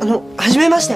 あの初めまして。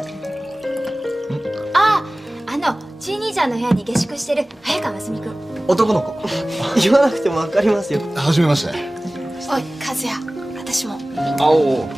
あああのちい兄ちゃんの部屋に下宿してる早川真澄くん男の子。言わなくてもわかりますよ。はじめまして。おい和也。私も。あおお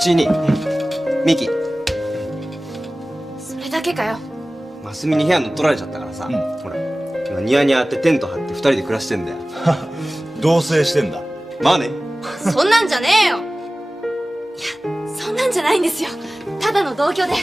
ちいにミキ。それだけかよ。マスミに部屋乗っ取られちゃったからさ、ほら今ニヤニヤってテント張って二人で暮らしてんだよ。同棲してんだ。まあね。そんなんじゃねえよ。いやそんなんじゃないんですよ。ただの同居で。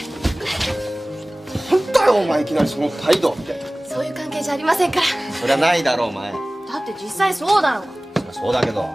なんだよお前いきなりその態度。ってそういう関係じゃありませんから。そりゃないだろお前。だって実際そうだろ。そうだけど。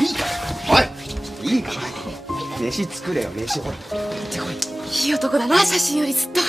いいから。おいいいから。飯作れよ飯。ほら。いい男だな写真よりずっと